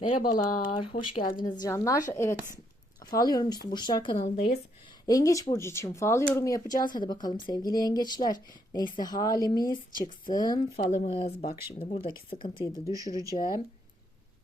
Merhabalar, hoş geldiniz canlar. Evet, Fal Yorumcusu Burçlar kanalındayız. Yengeç Burcu için fal yorumu yapacağız. Hadi bakalım sevgili yengeçler. Neyse halimiz çıksın falımız. Bak şimdi buradaki sıkıntıyı da düşüreceğim.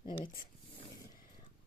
Evet.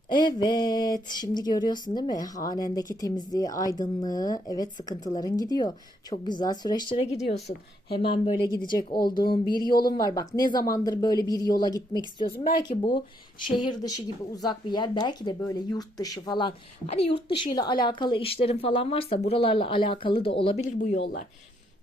Evet, şimdi görüyorsun değil mi? Hanendeki temizliği, aydınlığı, evet sıkıntıların gidiyor. Çok güzel süreçlere gidiyorsun. Hemen böyle gidecek olduğun bir yolun var. Bak ne zamandır böyle bir yola gitmek istiyorsun. Belki bu şehir dışı gibi uzak bir yer, belki de böyle yurt dışı falan. Hani yurt dışı ile alakalı işlerin falan varsa buralarla alakalı da olabilir bu yollar.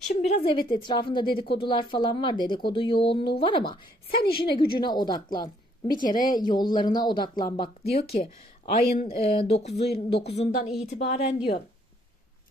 Şimdi biraz evet etrafında dedikodular falan var, dedikodu yoğunluğu var ama sen işine gücüne odaklan bir kere yollarına odaklan bak diyor ki ayın 9'u 9'undan itibaren diyor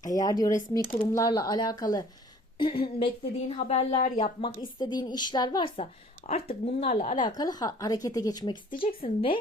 eğer diyor resmi kurumlarla alakalı beklediğin haberler, yapmak istediğin işler varsa artık bunlarla alakalı ha- harekete geçmek isteyeceksin ve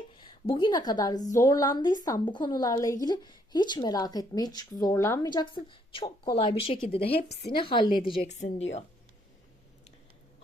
bugüne kadar zorlandıysan bu konularla ilgili hiç merak etme, hiç zorlanmayacaksın. Çok kolay bir şekilde de hepsini halledeceksin diyor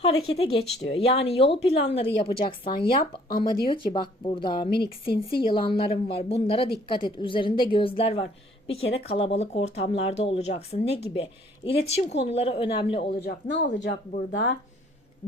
harekete geç diyor. Yani yol planları yapacaksan yap ama diyor ki bak burada minik sinsi yılanlarım var. Bunlara dikkat et. Üzerinde gözler var. Bir kere kalabalık ortamlarda olacaksın. Ne gibi? İletişim konuları önemli olacak. Ne olacak burada?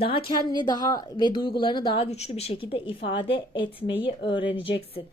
Daha kendini daha ve duygularını daha güçlü bir şekilde ifade etmeyi öğreneceksin.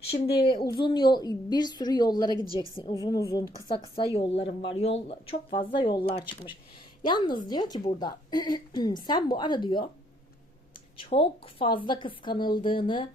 Şimdi uzun yol bir sürü yollara gideceksin. Uzun uzun kısa kısa yollarım var. Yol çok fazla yollar çıkmış. Yalnız diyor ki burada sen bu ara diyor çok fazla kıskanıldığını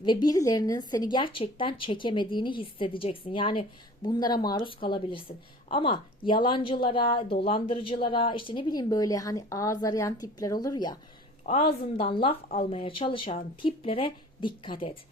ve birilerinin seni gerçekten çekemediğini hissedeceksin. Yani bunlara maruz kalabilirsin. Ama yalancılara, dolandırıcılara, işte ne bileyim böyle hani ağız arayan tipler olur ya. Ağzından laf almaya çalışan tiplere dikkat et.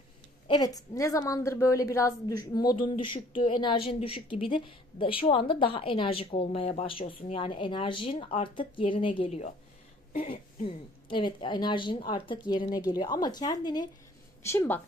Evet ne zamandır böyle biraz düş, modun düşüktü, enerjin düşük gibiydi. Da, şu anda daha enerjik olmaya başlıyorsun. Yani enerjin artık yerine geliyor. evet enerjinin artık yerine geliyor. Ama kendini şimdi bak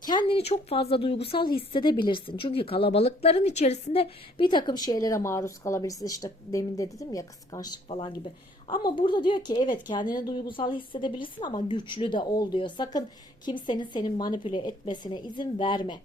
kendini çok fazla duygusal hissedebilirsin. Çünkü kalabalıkların içerisinde bir takım şeylere maruz kalabilirsin. İşte demin de dedim ya kıskançlık falan gibi. Ama burada diyor ki evet kendini duygusal hissedebilirsin ama güçlü de ol diyor. Sakın kimsenin seni manipüle etmesine izin verme.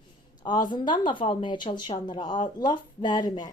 Ağzından laf almaya çalışanlara laf verme.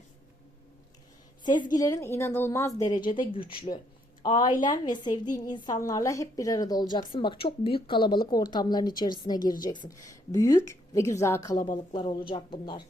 Sezgilerin inanılmaz derecede güçlü. Ailen ve sevdiğin insanlarla hep bir arada olacaksın. Bak çok büyük kalabalık ortamların içerisine gireceksin. Büyük ve güzel kalabalıklar olacak bunlar.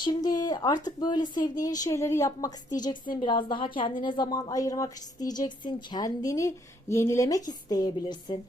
Şimdi artık böyle sevdiğin şeyleri yapmak isteyeceksin. Biraz daha kendine zaman ayırmak isteyeceksin. Kendini yenilemek isteyebilirsin.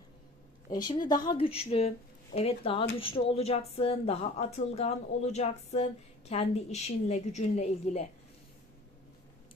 E, şimdi daha güçlü, evet daha güçlü olacaksın. Daha atılgan olacaksın. Kendi işinle, gücünle ilgili.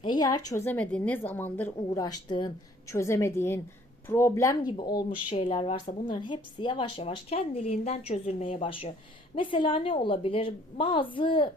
Eğer çözemediğin, ne zamandır uğraştığın, çözemediğin, problem gibi olmuş şeyler varsa bunların hepsi yavaş yavaş kendiliğinden çözülmeye başlıyor. Mesela ne olabilir? Bazı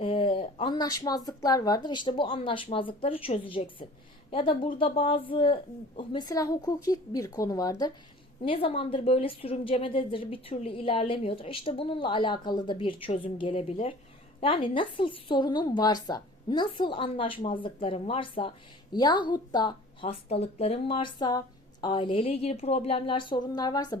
e, anlaşmazlıklar vardır. İşte bu anlaşmazlıkları çözeceksin. Ya da burada bazı mesela hukuki bir konu vardır. Ne zamandır böyle sürümcemededir, bir türlü ilerlemiyordur. İşte bununla alakalı da bir çözüm gelebilir. Yani nasıl sorunun varsa, nasıl anlaşmazlıkların varsa yahut da hastalıkların varsa, aileyle ilgili problemler, sorunlar varsa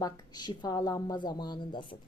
bak şifalanma zamanındasın.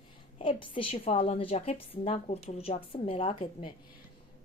Hepsi şifalanacak. Hepsinden kurtulacaksın. Merak etme.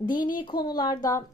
Dini konularda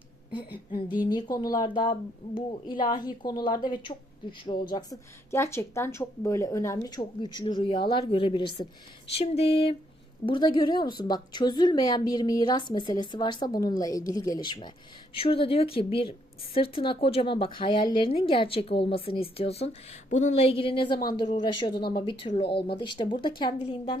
dini konularda bu ilahi konularda ve çok güçlü olacaksın. Gerçekten çok böyle önemli, çok güçlü rüyalar görebilirsin. Şimdi burada görüyor musun? Bak çözülmeyen bir miras meselesi varsa bununla ilgili gelişme. Şurada diyor ki bir sırtına kocaman bak hayallerinin gerçek olmasını istiyorsun. Bununla ilgili ne zamandır uğraşıyordun ama bir türlü olmadı. İşte burada kendiliğinden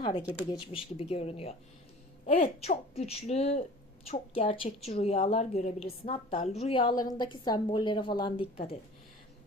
harekete geçmiş gibi görünüyor. Evet çok güçlü, çok gerçekçi rüyalar görebilirsin. Hatta rüyalarındaki sembollere falan dikkat et.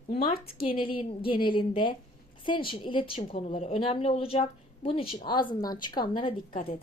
Mart genelin, genelinde senin için iletişim konuları önemli olacak. Bunun için ağzından çıkanlara dikkat et.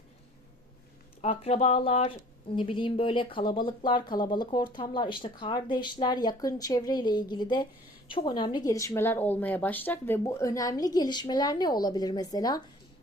Akrabalar, ne bileyim böyle kalabalıklar, kalabalık ortamlar, işte kardeşler, yakın çevreyle ilgili de çok önemli gelişmeler olmaya başlayacak ve bu önemli gelişmeler ne olabilir mesela?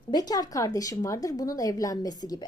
Bekar kardeşim vardır bunun evlenmesi gibi.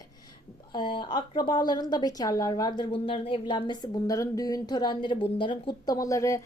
Ee, akrabalarında bekarlar vardır bunların evlenmesi, bunların düğün törenleri, bunların kutlamaları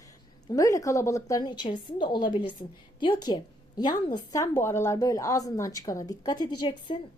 böyle kalabalıkların içerisinde olabilirsin. Diyor ki Yalnız sen bu aralar böyle ağzından çıkana dikkat edeceksin.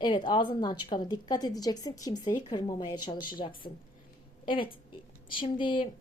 Evet ağzından çıkana dikkat edeceksin. Kimseyi kırmamaya çalışacaksın. Evet şimdi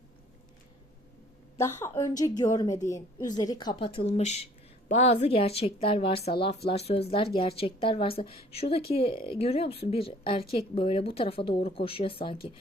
daha önce görmediğin, üzeri kapatılmış bazı gerçekler varsa, laflar, sözler, gerçekler varsa şuradaki görüyor musun bir erkek böyle bu tarafa doğru koşuyor sanki.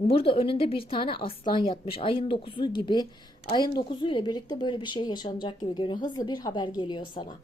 Burada önünde bir tane aslan yatmış. Ayın 9'u gibi, ayın 9'u ile birlikte böyle bir şey yaşanacak gibi görünüyor. Hızlı bir haber geliyor sana.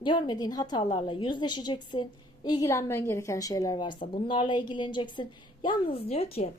Görmediğin hatalarla yüzleşeceksin. İlgilenmen gereken şeyler varsa bunlarla ilgileneceksin. Yalnız diyor ki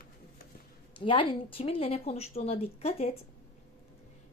yani kiminle ne konuştuğuna dikkat et.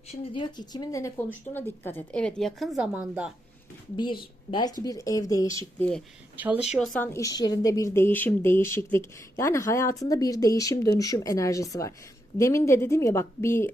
Şimdi diyor ki kiminle ne konuştuğuna dikkat et. Evet yakın zamanda bir belki bir ev değişikliği, çalışıyorsan iş yerinde bir değişim, değişiklik. Yani hayatında bir değişim, dönüşüm enerjisi var. Demin de dedim ya bak bir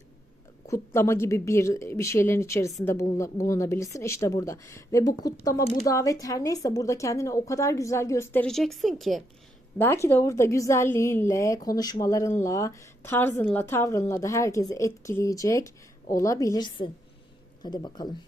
kutlama gibi bir bir şeylerin içerisinde bulunabilirsin işte burada. Ve bu kutlama, bu davet her neyse burada kendini o kadar güzel göstereceksin ki belki de burada güzelliğinle, konuşmalarınla, tarzınla, tavrınla da herkesi etkileyecek olabilirsin. Hadi bakalım.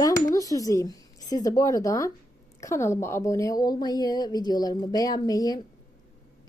Ben bunu süzeyim. Siz de bu arada kanalıma abone olmayı, videolarımı beğenmeyi,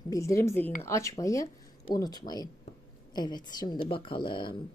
bildirim zilini açmayı unutmayın. Evet şimdi bakalım.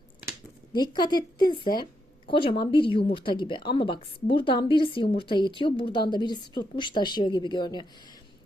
Dikkat ettinse kocaman bir yumurta gibi. Ama bak buradan birisi yumurta itiyor. Buradan da birisi tutmuş taşıyor gibi görünüyor.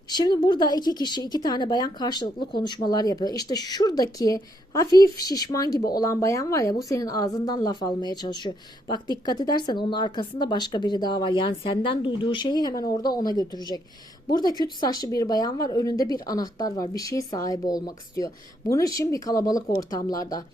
Şimdi burada iki kişi iki tane bayan karşılıklı konuşmalar yapıyor. İşte şuradaki hafif şişman gibi olan bayan var ya bu senin ağzından laf almaya çalışıyor. Bak dikkat edersen onun arkasında başka biri daha var. Yani senden duyduğu şeyi hemen orada ona götürecek. Burada kötü saçlı bir bayan var. Önünde bir anahtar var. Bir şey sahibi olmak istiyor. Bunun için bir kalabalık ortamlarda.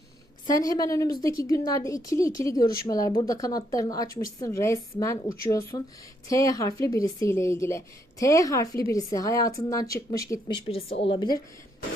Sen hemen önümüzdeki günlerde ikili ikili görüşmeler. Burada kanatlarını açmışsın. Resmen uçuyorsun. T harfli birisiyle ilgili. T harfli birisi hayatından çıkmış gitmiş birisi olabilir.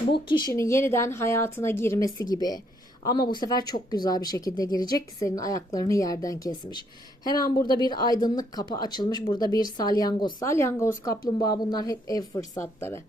Bu kişinin yeniden hayatına girmesi gibi. Ama bu sefer çok güzel bir şekilde girecek ki senin ayaklarını yerden kesmiş. Hemen burada bir aydınlık kapı açılmış. Burada bir salyangoz. Salyangoz, kaplumbağa bunlar hep ev fırsatları.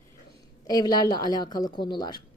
Evlerle alakalı konular.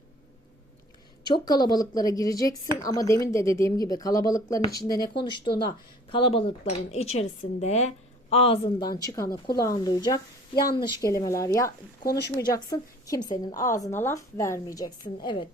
Çok kalabalıklara gireceksin ama demin de dediğim gibi kalabalıkların içinde ne konuştuğuna kalabalıkların içerisinde ağzından çıkanı kulağın duyacak. Yanlış kelimeler ya konuşmayacaksın. Kimsenin ağzına laf vermeyeceksin. Evet.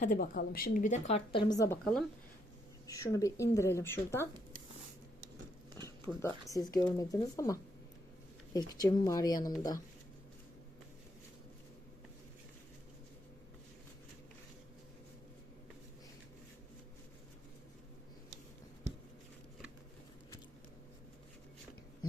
Hadi bakalım. Şimdi bir de kartlarımıza bakalım. Şunu bir indirelim şuradan. Burada siz görmediniz ama Ekcim var yanımda.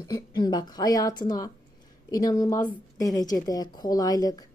Bak hayatına inanılmaz derecede kolaylık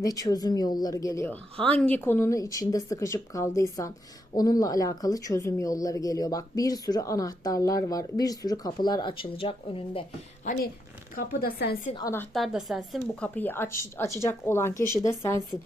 ve çözüm yolları geliyor. Hangi konunun içinde sıkışıp kaldıysan onunla alakalı çözüm yolları geliyor. Bak bir sürü anahtarlar var. Bir sürü kapılar açılacak önünde. Hani kapı da sensin, anahtar da sensin. Bu kapıyı aç, açacak olan kişi de sensin.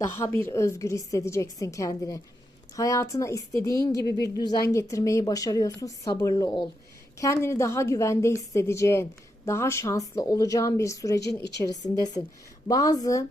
Daha bir özgür hissedeceksin kendini. Hayatına istediğin gibi bir düzen getirmeyi başarıyorsun. Sabırlı ol kendini daha güvende hissedeceğin, daha şanslı olacağın bir sürecin içerisindesin. Bazı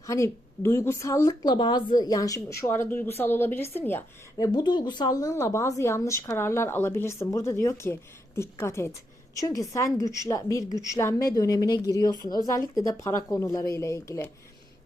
hani duygusallıkla bazı yani şimdi şu ara duygusal olabilirsin ya ve bu duygusallığınla bazı yanlış kararlar alabilirsin. Burada diyor ki dikkat et. Çünkü sen güçle, bir güçlenme dönemine giriyorsun. Özellikle de para konuları ile ilgili.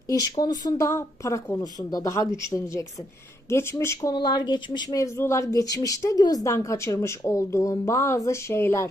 İş konusunda, para konusunda daha güçleneceksin. Geçmiş konular, geçmiş mevzular, geçmişte gözden kaçırmış olduğun bazı şeyler.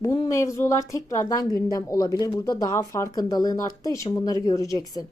Bu mevzular tekrardan gündem olabilir. Burada daha farkındalığın arttığı için bunları göreceksin.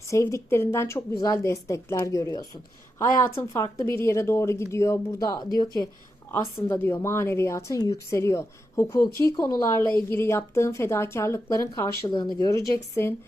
Sevdiklerinden çok güzel destekler görüyorsun. Hayatın farklı bir yere doğru gidiyor. Burada diyor ki aslında diyor maneviyatın yükseliyor. Hukuki konularla ilgili yaptığın fedakarlıkların karşılığını göreceksin.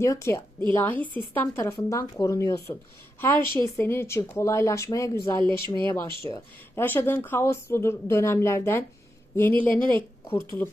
Diyor ki ilahi sistem tarafından korunuyorsun. Her şey senin için kolaylaşmaya, güzelleşmeye başlıyor. Yaşadığın kaoslu dönemlerden yenilenerek kurtulup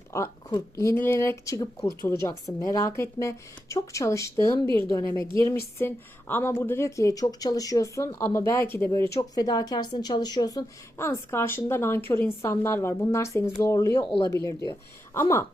yenilenerek çıkıp kurtulacaksın. Merak etme. Çok çalıştığın bir döneme girmişsin. Ama burada diyor ki çok çalışıyorsun ama belki de böyle çok fedakarsın çalışıyorsun. Yalnız karşında nankör insanlar var. Bunlar seni zorluyor olabilir diyor. Ama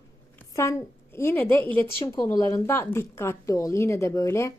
sen yine de iletişim konularında dikkatli ol. Yine de böyle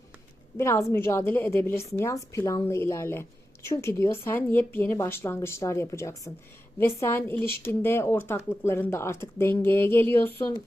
biraz mücadele edebilirsin. Yalnız planlı ilerle. Çünkü diyor sen yepyeni başlangıçlar yapacaksın. Ve sen ilişkinde ortaklıklarında artık dengeye geliyorsun.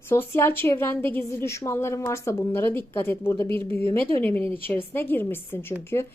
Sosyal çevrende gizli düşmanların varsa bunlara dikkat et. Burada bir büyüme döneminin içerisine girmişsin çünkü.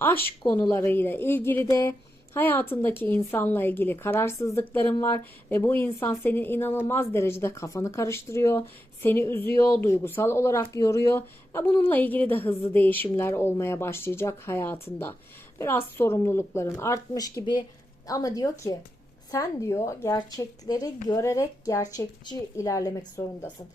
Aşk konularıyla ilgili de hayatındaki insanla ilgili kararsızlıkların var ve bu insan senin inanılmaz derecede kafanı karıştırıyor, seni üzüyor, duygusal olarak yoruyor. Ve bununla ilgili de hızlı değişimler olmaya başlayacak hayatında. Biraz sorumlulukların artmış gibi ama diyor ki sen diyor gerçekleri görerek gerçekçi ilerlemek zorundasın.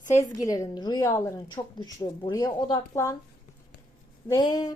Sezgilerin, rüyaların çok güçlü. Buraya odaklan ve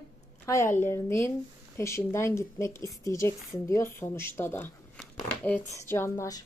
hayallerinin peşinden gitmek isteyeceksin diyor sonuçta da. Evet canlar,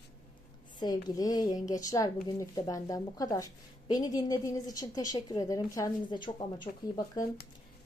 sevgili yengeçler bugünlük de benden bu kadar. Beni dinlediğiniz için teşekkür ederim. Kendinize çok ama çok iyi bakın.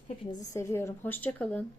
Hepinizi seviyorum. Hoşçakalın.